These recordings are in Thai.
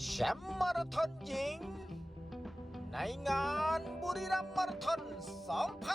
แชมป์มาราธอนหญิง ในงานบุรีรัมย์มาราธอน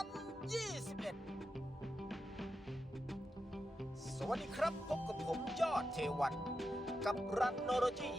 2021 สวัสดีครับ พบกับผมยอดเทวัน กับรันโนโลจี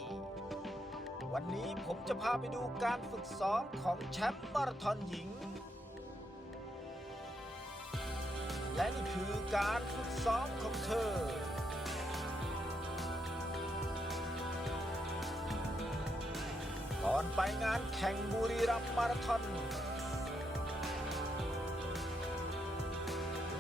วันนี้ผมจะพาไปดูการฝึกซ้อมของแชมป์มาราธอนหญิง และนี่คือการฝึกซ้อมของเธอ ไปงานแข่งบุรีรัมย์มาราธอน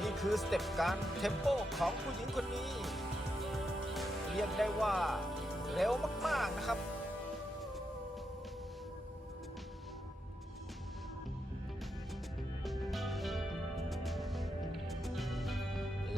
นี่คือสเต็ปการเทมโปของผู้หญิงคนนี้ เรียกได้ว่าเร็วมาก ๆ นะครับ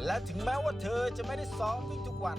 และถึงแม้ว่าเธอจะไม่ได้ซ้อมวิ่งทุกวัน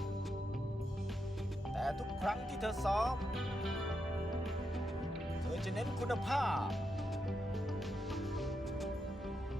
แต่ทุกครั้งที่เธอซ้อม จะเน้นคุณภาพ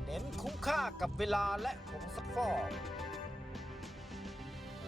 เน้นคุ้มค่ากับเวลาและผงซักฟอก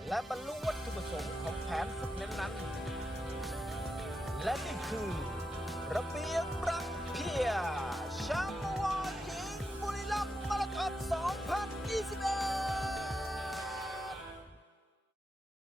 และบรรลุวัตถุประสงค์ของแผนฝึกนั้นๆ และนี่คือ ระเบียงรังเพียร